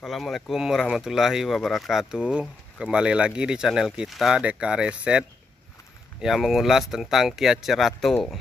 Assalamualaikum warahmatullahi wabarakatuh. Kembali lagi di channel kita Deka Reset Yang mengulas tentang Kia Cerato.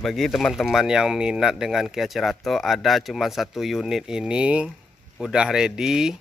Bagi teman-teman yang minat dengan Kia Cerato Ada cuma satu unit ini Udah ready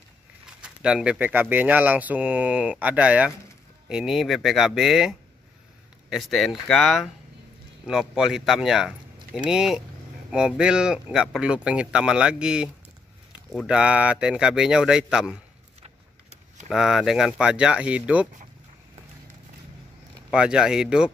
Dan BPKB nya langsung ada ya. Ini BPKB STNK Nopol hitamnya. Ini mobil nggak perlu penghitaman lagi. Udah TNKB nya udah hitam. Nah dengan pajak hidup pajak hidup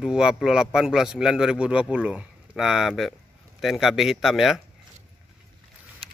28 bulan 9 2020 nah TNKB hitam ya.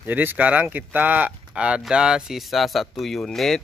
Jadi sekarang kita ada sisa satu unit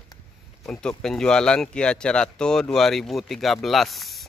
untuk penjualan Kia Cerato 2013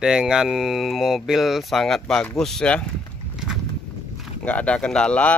dengan mobil sangat bagus ya. Nggak ada kendala.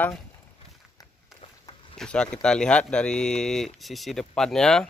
Bisa kita lihat dari sisi depannya.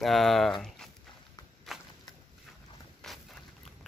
Nah.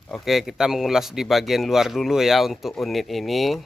Oke kita mengulas di bagian luar dulu ya untuk unit ini.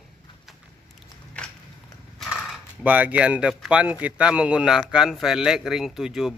Bagian depan kita menggunakan velg ring 17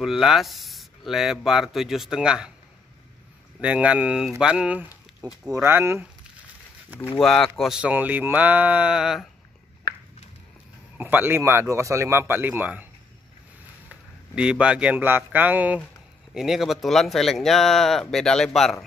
lebar 7 setengah dengan ban ukuran 205 45 205 45 di bagian belakang ini kebetulan velgnya beda lebar.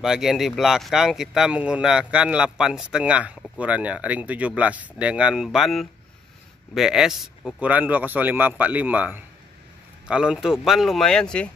Bagian di belakang kita menggunakan 8 setengah ukurannya ring 17 dengan ban BS ukuran 205 45 kalau untuk ban lumayan sih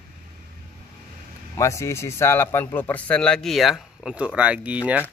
masih sisa 80% lagi ya untuk raginya.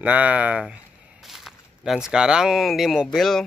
Nah dan sekarang di mobil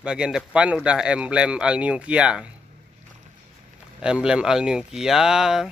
bagian depan udah emblem All New Kia emblem All New Kia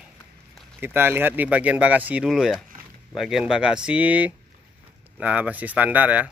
kita lihat di bagian bagasi dulu ya. Bagian bagasi nah masih standar ya.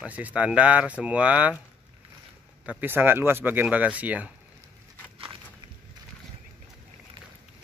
Masih standar semua tapi sangat luas bagian bagasi ya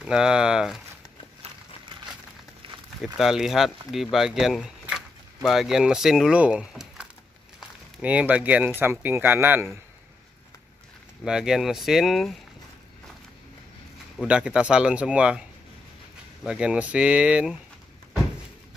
Nah, kita lihat di bagian bagian mesin dulu. Ini bagian samping kanan. Bagian mesin udah kita salon semua. Bagian mesin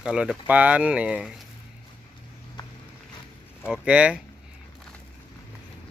kalau depan nih. Oke.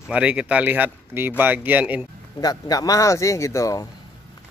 Mari kita lihat di bagian nggak nggak mahal sih gitu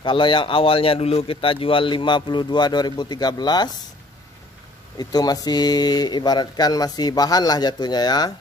kalau yang awalnya dulu kita jual 52 2013 itu masih ibaratkan masih bahan lah jatuhnya ya.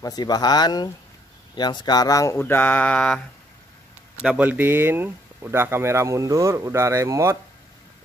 Masih bahan. Yang sekarang udah double din, udah kamera mundur, udah remote,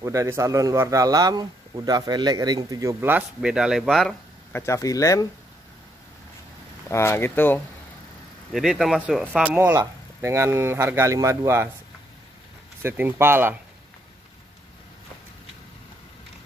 udah di salon luar dalam, udah velg ring 17 beda lebar, kaca film. Nah, gitu. Jadi termasuk samo lah dengan harga 52 setimpal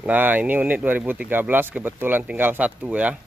nah ini unit 2013 kebetulan tinggal satu ya.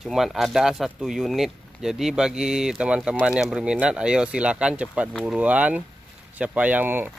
Cuman ada satu unit. Jadi bagi teman-teman yang berminat ayo silakan cepat buruan. Siapa yang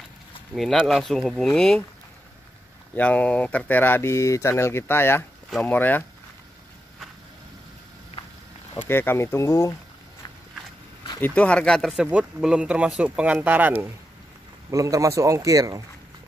minat langsung hubungi yang tertera di channel kita ya nomornya Oke kami tunggu. Itu harga tersebut belum termasuk pengantaran belum termasuk ongkir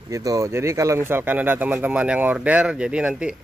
gitu. Jadi kalau misalkan ada teman-teman yang order jadi nanti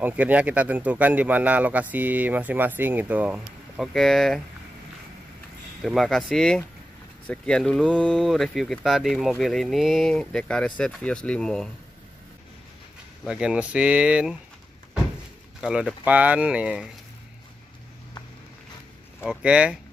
ongkirnya kita tentukan di mana lokasi masing-masing gitu. Oke. Terima kasih. Sekian dulu review kita di mobil ini Deka Reset Vios Limo. Bagian mesin kalau depan nih. Oke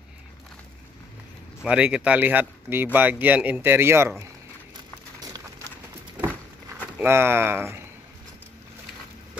Mari kita lihat di bagian interior. Nah,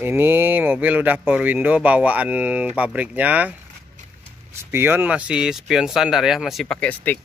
ini mobil udah power window bawaan pabriknya. Spion masih spion standar ya, masih pakai stick.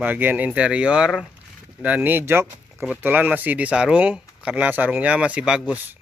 Bagian interior dan ini jok kebetulan masih disarung karena sarungnya masih bagus.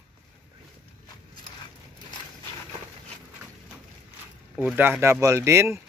Udah double din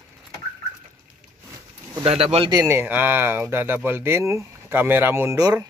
udah double din nih ah udah double din kamera mundur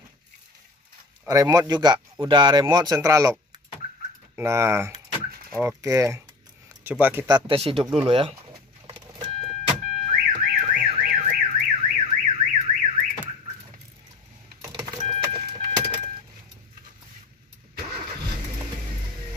remote juga udah remote central lock nah Oke. Coba kita tes hidup dulu ya.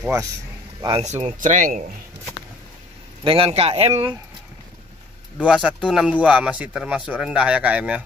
Puas, langsung cereng. Dengan KM 2162 masih termasuk rendah ya KM ya.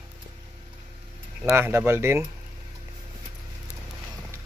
Nah, double din.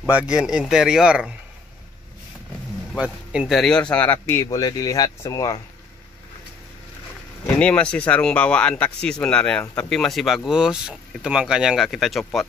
Bagian interior. Interior sangat rapi, boleh dilihat semua. Ini masih sarung bawaan taksi sebenarnya, tapi masih bagus. Itu makanya nggak kita copot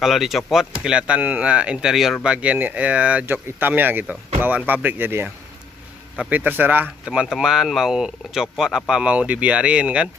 kalau dicopot kelihatan uh, interior bagian uh, jok hitamnya gitu bawaan pabrik jadinya tapi terserah teman-teman mau copot apa mau dibiarin kan?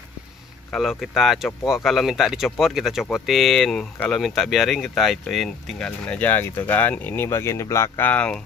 Kalau kita copot kalau minta dicopot kita copotin. Kalau minta biarin kita ituin tinggalin aja gitu kan. Ini bagian di belakang.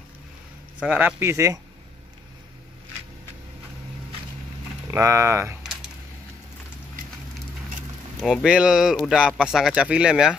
Sangat rapi sih. Nah. Mobil udah pasang kaca film ya.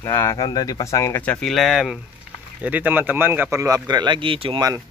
Nah kan udah dipasangin kaca film. Jadi teman-teman gak perlu upgrade lagi Cuman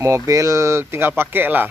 Mobil tinggal pakai lah.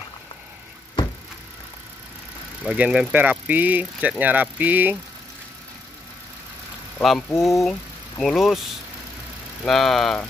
Bagian bemper rapi Catnya rapi. Lampu Mulus. Nah.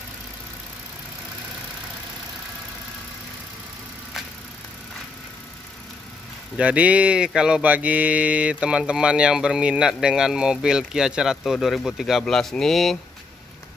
Jadi kalau bagi teman-teman yang berminat dengan mobil Kia Cerato 2013 ini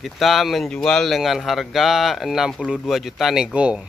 kita menjual dengan harga 62 juta nego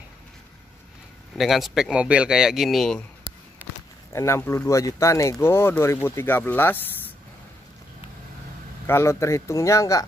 dengan spek mobil kayak gini. 62 juta nego 2013 kalau terhitungnya nggak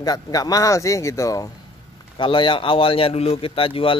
nggak nggak mahal sih gitu. Kalau yang awalnya dulu kita jual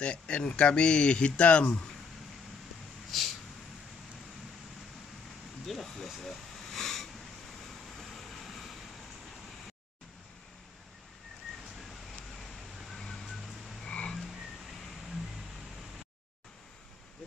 TNKB hitam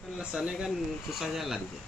kan alasannya kan susah jalan dia.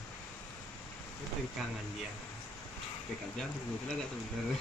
tengkangan dia PKB aku nggak tahu bener.